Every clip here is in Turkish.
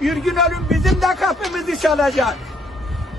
Bir gün ölüm bizim de kapımızı çalacak.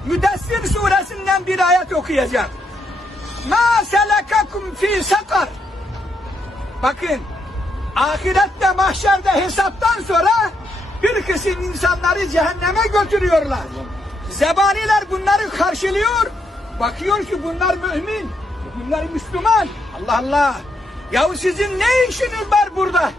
Müdessir suresinden bir ayet okuyacak. Ma selekakum fi sakar. Bakın ahirette mahşerde hesaptan sonra bir kısım insanları cehenneme götürüyorlar. Zebaniler bunları karşılıyor. Bakıyor ki bunlar mümin. Bunlar Müslüman. Allah Allah. Yahu sizin ne işiniz var burada?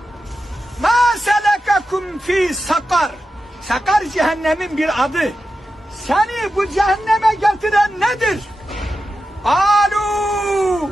Ma selekakum fi sakar. Sakar cehennemin bir adı. Seni bu cehenneme getiren nedir? Alu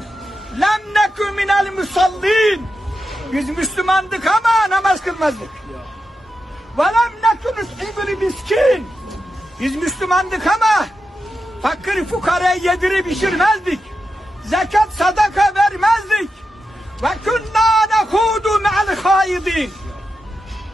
lem nekü minel musallin. Biz Müslümandık ama namaz kılmazdık. Ve lem nekü nus'ibul miskin. Biz Müslümandık ama fakir fukaraya yedirip içirmezdik. Zekat sadaka vermezdik. Ve kunna nehudu me'al haidin.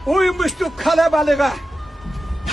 Uymuştuk kalabalığa.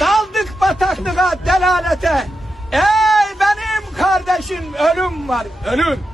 Daldık bataklığa, delalete. Ey benim kardeşim ölüm var, ölüm.